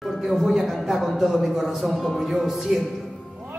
porque os voy a cantar con todo mi corazón como yo siento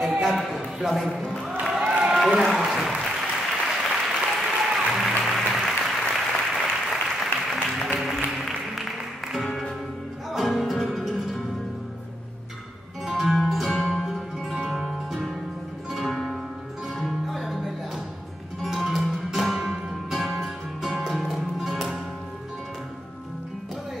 el canto flamenco. Buenas noches.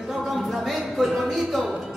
Que tocan flamenco y bonito.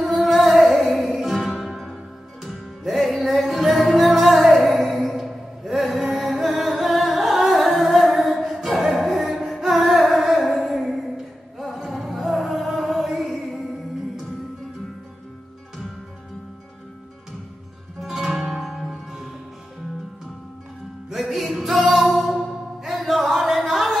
Bevito e lo arenare.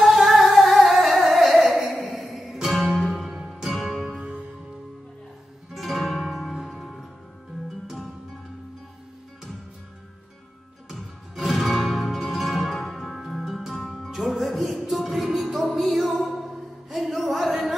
Giornito primito mio e lo arenare.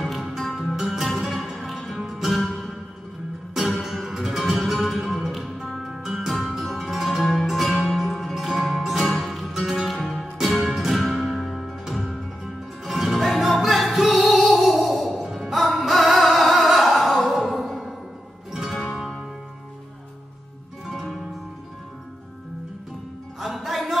Antay no!